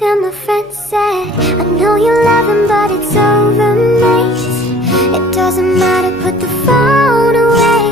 and my friend said I know you love him but it's over mate. It doesn't matter put the phone away.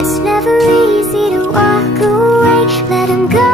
It's never easy to walk away. Let him go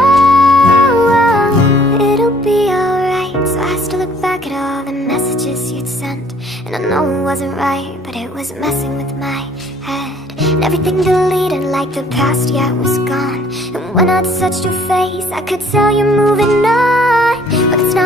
oh, It'll be alright. So I still look back at all the messages you'd sent. And I know it wasn't right But it was messing with my head. And everything deleted like the past, yeah, was gone. And when I'd touched your face I could tell you're moving on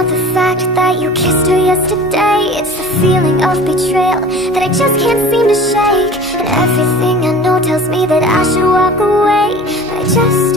not the fact that you kissed her yesterday. It's the feeling of betrayal that I just can't seem to shake. And everything I know tells me that I should walk away. I just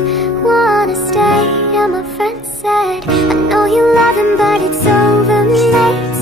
wanna stay. And my friend said I know you love him but it's over mate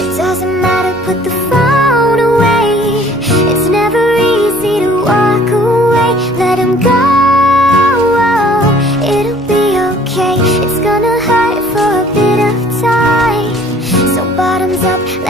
It doesn't matter, put the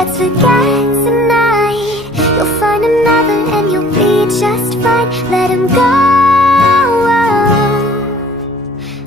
let's forget tonight. You'll find another and you'll be just fine. Let him go.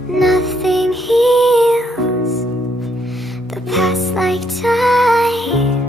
Nothing heals The past like time.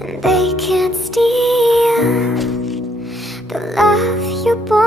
And they can't steal The love you're born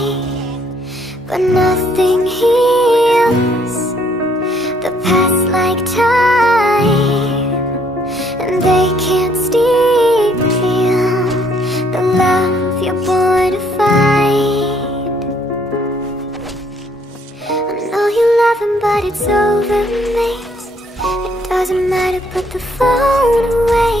it's over, mate. It doesn't matter, put the phone away.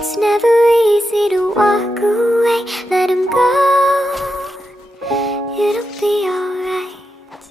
It's never easy to walk away. Let him go. It'll be alright.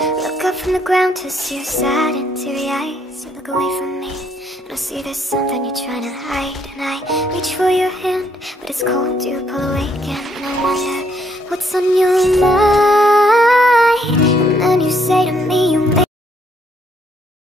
Look up from the ground to see your sad and teary eyes. You look away from me. And I see there's something you're trying to hide And I reach for your hand But it's cold, you pull away again And I wonder What's on your mind?